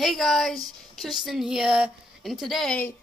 Hey guys, Tristan here, and today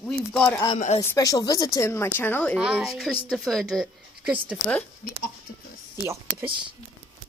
we've got um, a special visitor in my channel. It is Hi. Christopher, the, Christopher, The octopus. the octopus,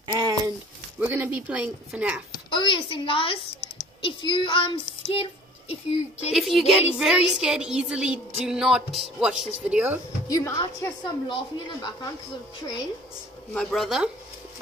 and we're gonna be playing FNAF. Oh yes, and guys, if you um scared, if you get If you get very scared easily, do not watch this video. you might hear some laughing in the background because of Trent. My brother,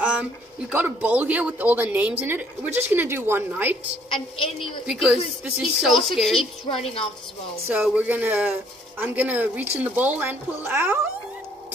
um, we've got a bowl here with all the names in it. We're just gonna do one night, And any Because this is so scary. keeps running out as well. so we're gonna. I'm gonna reach in the bowl and pull out.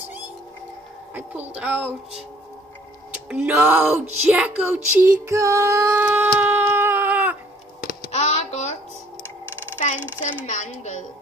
I pulled out. No, Jacko Chica. I got Phantom Mangle.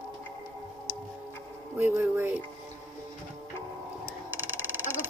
Wait, wait, wait.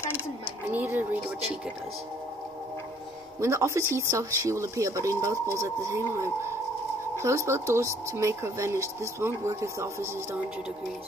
I got Phantom Mangle. I need to read what Chica does. When the office heats up, she will appear, but in both bowls at the same time. Close both doors to make her vanish. This won't work if the office is 100 degrees.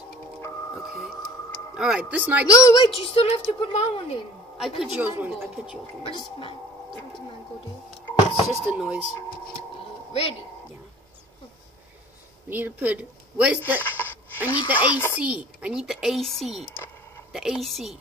Okay. Alright, this night. No, wait, you still have to put my one in. I put yours one. I put yours one. I just man, Phantom Mangle, dude. It's just a noise. Ready? Yeah. Need to put. Where's the? I need the AC. I need the AC. The AC.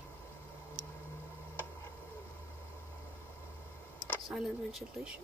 Silent ventilation.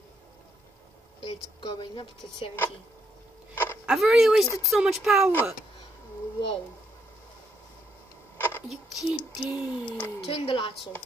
It's going up to 70. I've already wasted so much power. Whoa. You kidding? Turn the lights off.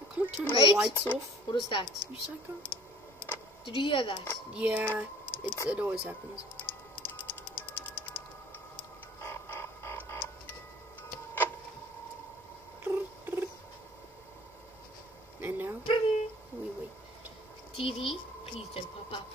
I can't turn the lights off. What is that? You psycho? Did you hear that? Yeah, it's it always happens. And now we wait. TV, please don't pop up.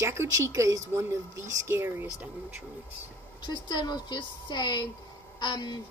Jack-O-Chica is one of the scariest animatronics. Tristan was just saying, um,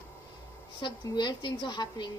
some weird things are happening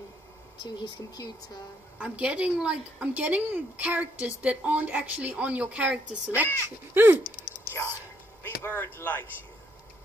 to his computer. I'm getting like I'm getting characters that aren't actually on your character selection. John, me bird likes you.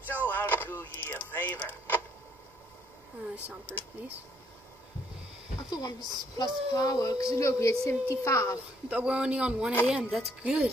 So I'll do ye a favor. uh, soundproof, please. I thought one was plus power, because look, we had 75. But we're only on 1 a.m. That's good.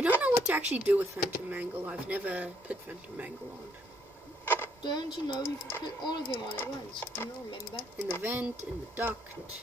I don't know what to actually do with Phantom Mangle. I've never put Phantom Mangle on. Don't you know you can put all of them on at once? Can you remember? In the vent, in the duct.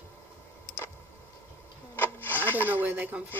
I don't know where they come from.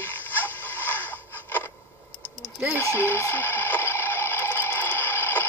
There she is.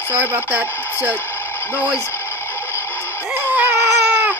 Sorry about that. A noise. Ah!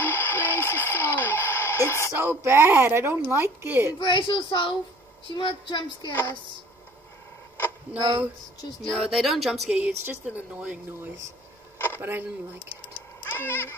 Embrace yourself. It's so bad. I don't like it. Embrace yourself. She might jump scare us. No, Wait, just no, they don't jump scare you. It's just an annoying noise. But I didn't like it.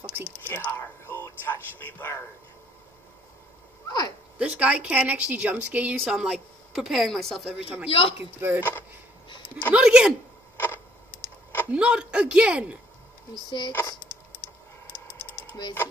Foxy. Yar, who touched me bird? Right. This guy can actually jump scare you, so I'm like preparing myself every time I Yeah. click his bird. Not again! Not again! Reset. Where is he?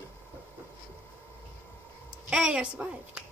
Hey, I survived.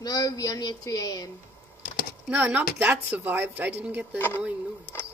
No, we only at 3 a.m. No, not that survived. I didn't get the annoying noise.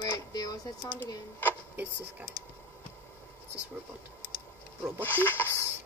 Wait, there was that sound again. It's this guy. It's this robot. Robotics?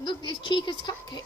Look, there's Chica's cupcake.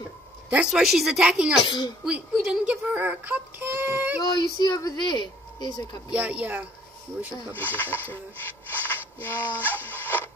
That's why she's attacking us. we we didn't give her a cupcake. oh, you see over there? There's a cupcake. Yeah, yeah. We should uh. probably give that to her. Yeah.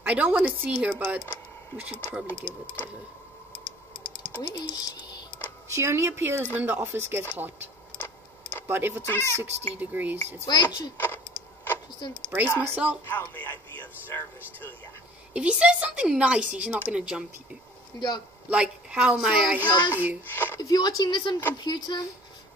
I don't want to see her, but we should probably give it to her. Where is she? She only appears when the office gets hot. But if it's on 60 degrees, it's Wait, fine. Tr- Tristan. Brace myself. How may I be of service to ya? If he says something nice, he's not going to jump you. Yeah. Like, how may So, I help you? If you're watching this on computer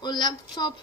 or laptop,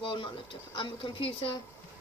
well, not laptop, I'm um, computer,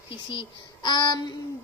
PC, um,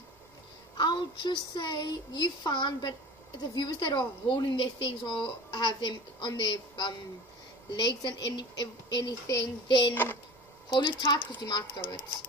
I'll just say you found, but the viewers that are holding their things or have them on their um legs and any anything, then hold it tight because you might throw it.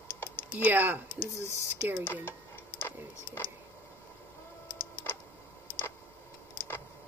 Yeah, this is a scary game. Very scary.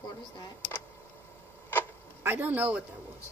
What is that? I don't know what that was.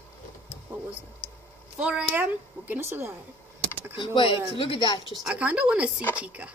What was that? 4 a.m. We're gonna that. I kind of Wait, wanna, look at that. Just I kind of want to see Chica.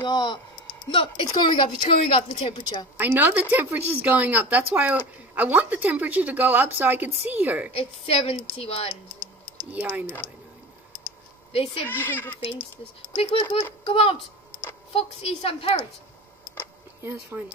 yeah. No, it's going up. It's going up. The temperature. I know the temperature's going up. That's why I, I want the temperature to go up so I can see her. It's seventy-one. Yeah, I know, I know, I know. They said you can prevent this. Quick, quick, quick! Come out. Fox, east, and parrot. Yeah, it's fine.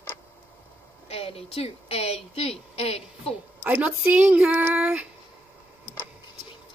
82, 83, 84. I'm not seeing her.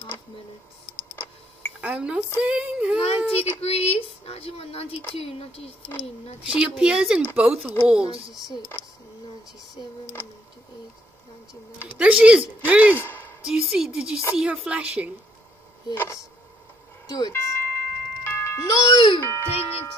Five minutes. I'm not seeing her. 90 degrees. 91, 92, 93, 94. She appears in both holes. 96, 97, 98, 99. There she is. There is. Do you see? Did you see her flashing? Yes. Do it. No! Dang it.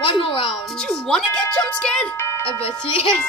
One more round. Did you want to get jump scared? I bet yes.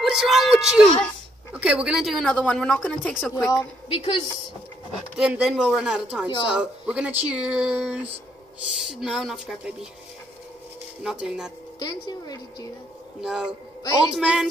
What is wrong with you? Yes. Okay, we're gonna do another one. We're not gonna take so quick. Yeah, because Then then we'll run out of time. Yeah. So we're gonna choose. No, not scrap baby. Not doing that. didn't you already do that? No. Wait, old man.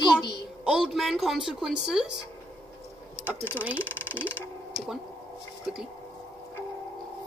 Old man consequences. Up to twenty, please. Pick one, quickly.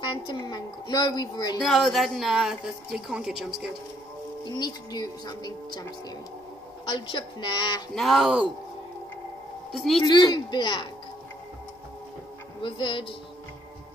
Phantom Mangle. No, we've already. No, that nah. That, you can't get jump scared. You need to do something jump scary. I'll trip. Nah. No. This needs Bloom Black. Withered.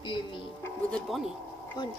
With the bunny. One.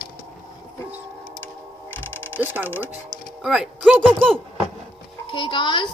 This guy works. All right, go go go. Okay, guys.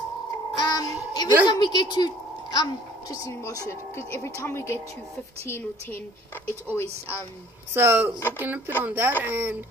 Um, every Yeah. time we get to um, just in watch it, because every time we get to fifteen or ten, it's always um. So we're gonna put on that, and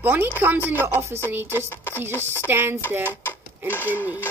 Bonnie comes in your office, and he just he just stands there, and then he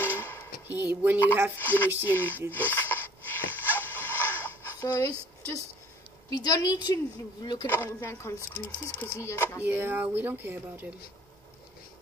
he when you have when you see him, you do this. So let's just. We don't need to look at all man consequences because he does nothing. Yeah, we don't care about him.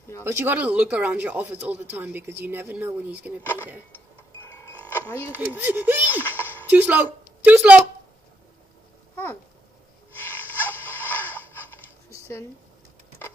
Yeah. But you gotta look around your office all the time because you never know when he's gonna be there. Why are you looking? Too slow. Too slow. Oh. Listen.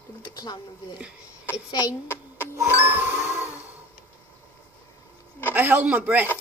Look at the clown over there. It's saying. I held my breath.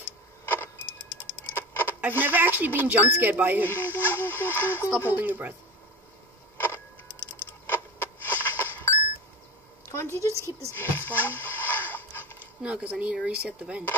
I've never actually been jump scared by him. Stop holding your breath. Can't you just keep this next one? No, because I need to reset the vent.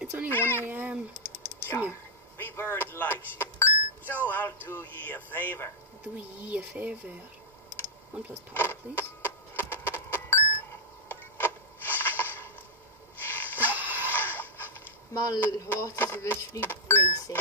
It's only 1 a.m. Come here. Me bird likes you. So I'll do ye a favor. Do ye a favor. One plus power, please. My heart is literally racing.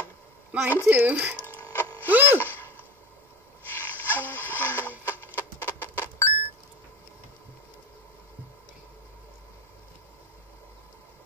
Mine too. Woo!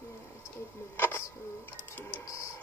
Yeah, it's eight minutes. So two minutes.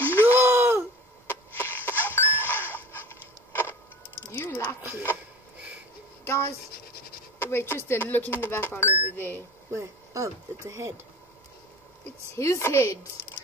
No! You're lucky. Guys, wait, Tristan, look in the background over there. Where? Oh, it's a head. It's his head.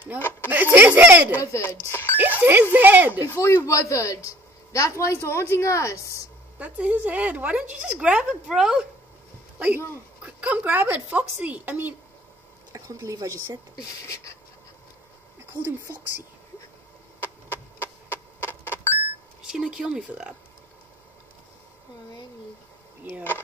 No, it's his he head. Withered. It's his head. Before he withered. That's why he's haunting us. That's his head. Why don't you just grab it, bro? Like, No. come grab it, Foxy. I mean, I can't believe I just said that. I called him Foxy. She's gonna kill me for that. Alrighty. Yeah.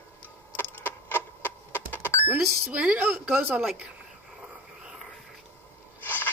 When this when it goes on like,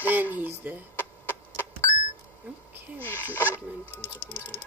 then he's there. Okay, what you old man consequences.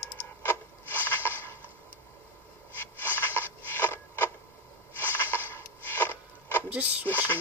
I'm just switching.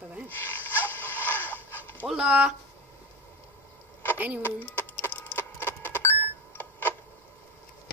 Bye bye. Hola. Anyone?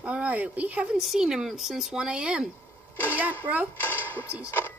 Alright, we haven't seen him since 1 a.m. Where you at, bro? Whoopsies.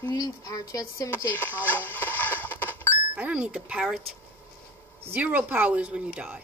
You need the power to have 78 power. I don't need the parrot. Zero powers when you die.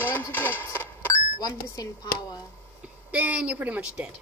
Want to get 1% power. Then you're pretty much dead.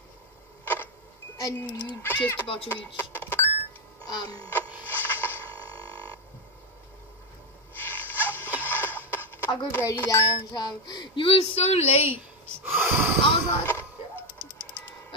And you just about to reach. Um. I got ready that time. You were so late. I was like.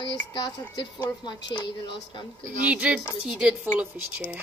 I guess guys, I did fall off my chair the last time. He did. He did fall off his chair.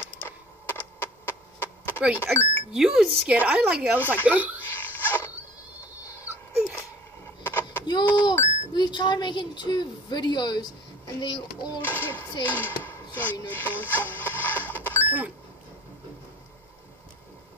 Bro, I, you uh, was scared. I like. It, I was like. Yo, we tried making two videos and they all kept saying, sorry, no dancing. Come on.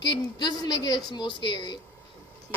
Getting, this is making it more scary.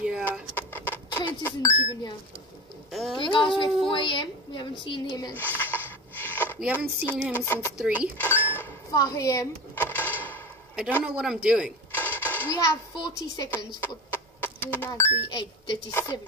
Yeah. Trent isn't even here. Uh, okay, guys, we're 4 a.m. We haven't seen him in. We haven't seen him since 3. 5 a.m. I don't know what I'm doing. We have 40 seconds for 39, 38, 37.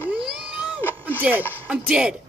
No! I'm dead. I'm dead.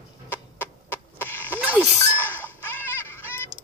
Nice!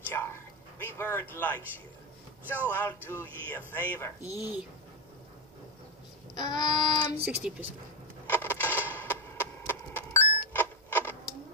Jar, me bird likes you. So I'll do ye a favor. Ye. Um. 60%.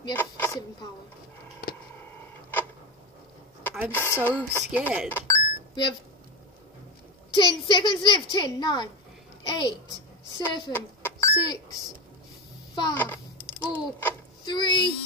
We have seven power. I'm so scared. We have 10 seconds left. Ten, nine, eight, seven, six, five, four, three,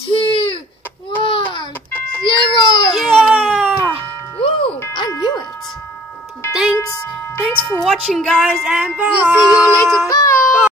two, one, zero. Yeah! Woo! I knew it. Thanks. Thanks for watching, guys, and bye. We'll see you later. Bye.